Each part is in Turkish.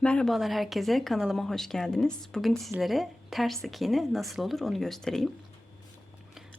Merhabalar herkese, kanalıma hoş geldiniz. Bugün sizlere ters sık nasıl olur onu göstereyim.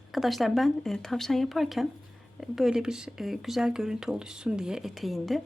Arkadaşlar ben e, tavşan yaparken e, böyle bir e, güzel görüntü oluşsun diye eteğinde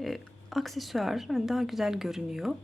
e, aksesuar daha güzel görünüyor.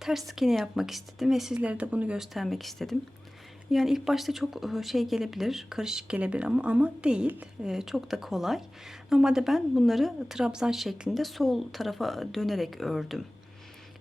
Ters sık yapmak istedim ve sizlere de bunu göstermek istedim. Yani ilk başta çok e, şey gelebilir, karışık gelebilir ama ama değil. E, çok da kolay. Normalde ben bunları trabzan şeklinde sol tarafa dönerek ördüm.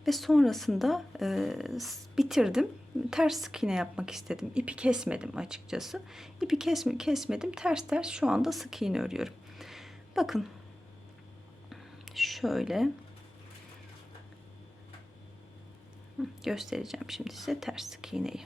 Ve sonrasında e, bitirdim. Ters sık iğne yapmak istedim. İpi kesmedim açıkçası. İpi kesme, kesmedim. Ters ters şu anda sık iğne örüyorum. Bakın. Şöyle. Göstereceğim şimdi size ters sık iğneyi.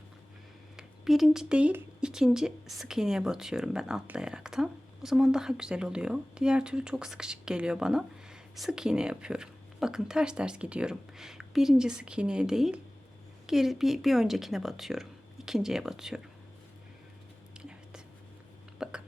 Birinci değil, ikinci sık iğneye batıyorum ben atlayaraktan. O zaman daha güzel oluyor. Diğer türlü çok sıkışık geliyor bana. Sık iğne yapıyorum. Bakın ters ters gidiyorum. Birinci sık iğneye değil, geri bir, bir öncekine batıyorum. İkinciye batıyorum. Evet. Bakın.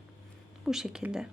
Bu şekilde.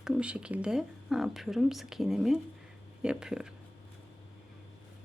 Bakın bu şekilde ne yapıyorum? Sık iğnemi yapıyorum.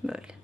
Böyle.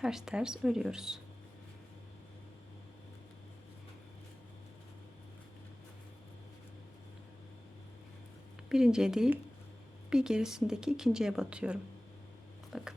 Ters ters örüyoruz. Birinciye değil bir gerisindeki ikinciye batıyorum. Bakın.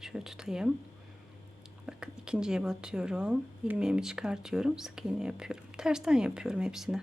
Şöyle tutayım. Bakın ikinciye batıyorum. ilmeğimi çıkartıyorum. Sık iğne yapıyorum. Tersten yapıyorum hepsini.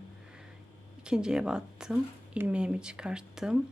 İkinciye battım. ilmeğimi çıkarttım.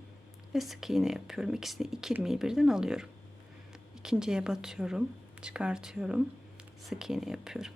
Ve sık iğne yapıyorum. İkisini iki ilmeği birden alıyorum. İkinciye batıyorum. Çıkartıyorum. Sık iğne yapıyorum.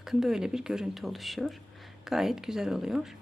Bakın böyle bir görüntü oluşuyor. Gayet güzel oluyor.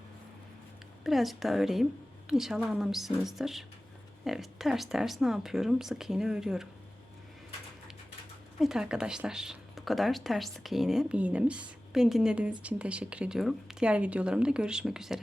Birazcık daha öreyim. İnşallah anlamışsınızdır. Evet ters ters ne yapıyorum? Sık iğne örüyorum. Evet arkadaşlar bu kadar ters sık iğne iğnemiz. Beni dinlediğiniz için teşekkür ediyorum. Diğer videolarımda görüşmek üzere.